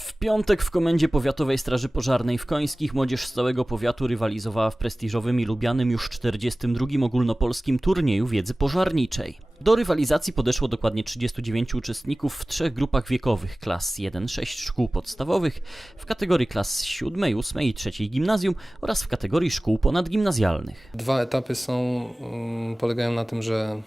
W piątek w Komendzie Powiatowej Straży Pożarnej w Końskich młodzież z całego powiatu rywalizowała w prestiżowym i lubianym już 42. ogólnopolskim turnieju wiedzy pożarniczej. Do rywalizacji podeszło dokładnie 39 uczestników w trzech grupach wiekowych klas 1-6 szkół podstawowych, w kategorii klas 7, 8 i 3 gimnazjum oraz w kategorii szkół ponadgimnazjalnych. Dwa etapy są, mm, polegają na tym, że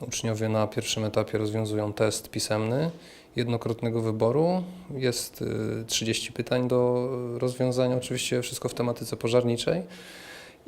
uczniowie na pierwszym etapie rozwiązują test pisemny jednokrotnego wyboru. Jest y, 30 pytań do rozwiązania, oczywiście wszystko w tematyce pożarniczej.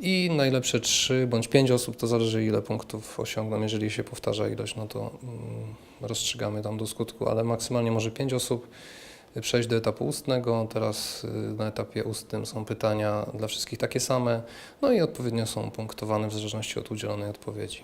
I najlepsze 3 bądź 5 osób, to zależy ile punktów osiągną. Jeżeli się powtarza ilość, no to mm, rozstrzygamy tam do skutku, ale maksymalnie może 5 osób przejść do etapu ustnego. Teraz y, na etapie ustnym są pytania dla wszystkich takie same, no i odpowiednio są punktowane w zależności od udzielonej odpowiedzi.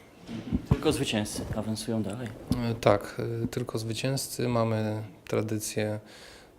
Tylko zwycięzcy awansują dalej. E, Tak, y, tylko zwycięzcy. Mamy tradycję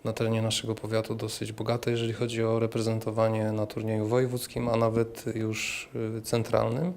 na terenie naszego powiatu dosyć bogate, jeżeli chodzi o reprezentowanie na turnieju wojewódzkim, a nawet już y, centralnym.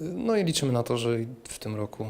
No i liczymy na to, że w tym roku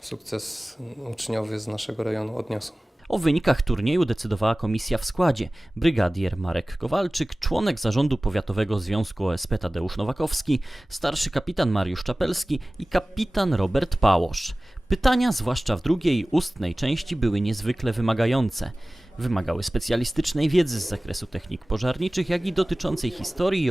sukces uczniowie z naszego rejonu odniosą. O wynikach turnieju decydowała komisja w składzie. Brygadier Marek Kowalczyk, członek zarządu Powiatowego Związku OSP Tadeusz Nowakowski, starszy kapitan Mariusz Czapelski i kapitan Robert Pałosz. Pytania, zwłaszcza w drugiej, ustnej części, były niezwykle wymagające. Wymagały specjalistycznej wiedzy z zakresu technik pożarniczych, jak i dotyczącej historii i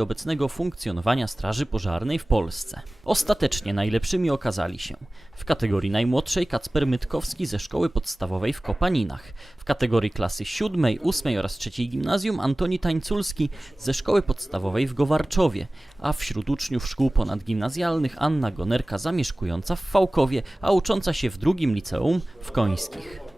obecnego funkcjonowania Straży Pożarnej w Polsce. Ostatecznie najlepszymi okazali się w kategorii najmłodszej Kacper Mytkowski ze szkoły podstawowej w Kopaninach, w kategorii klasy 7, 8 oraz 3 gimnazjum Antoni Tańculski ze szkoły podstawowej w Gowarczowie, a wśród uczniów szkół ponadgimnazjalnych Anna Gonerka zamieszkująca w Fałkowie, a ucząca się w drugim liceum w Końskich.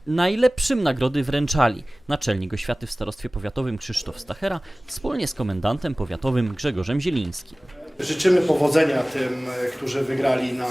Najlepszym nagrody wręczali naczelnik oświaty w starostwie powiatowym Krzysztof Stachera wspólnie z komendantem powiatowym Grzegorzem Zielińskim. Życzymy powodzenia tym, którzy wygrali na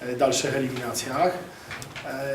e, dalszych eliminacjach. E,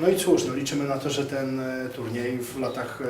No i cóż, no liczymy na to, że ten e, turniej w latach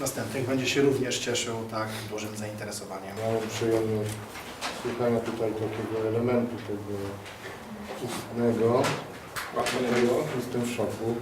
następnych będzie się również cieszył tak dużym zainteresowaniem. Miałem przyjemność słuchania tutaj takiego elementu tego ustnego. Jestem w szoku.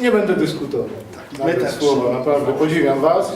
Nie będę dyskutował. Tak, my te też. słowa naprawdę podziwiam Was.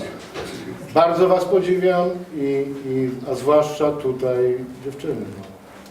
Bardzo Was podziwiam i, i a zwłaszcza tutaj dziewczyny, no,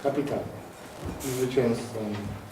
kapitanie i zwycięzcom.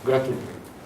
Gratuluję.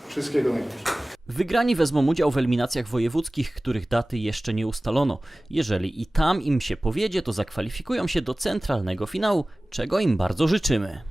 Wszystkiego najlepszego. Wygrani wezmą udział w eliminacjach wojewódzkich, których daty jeszcze nie ustalono. Jeżeli i tam im się powiedzie, to zakwalifikują się do centralnego finału, czego im bardzo życzymy.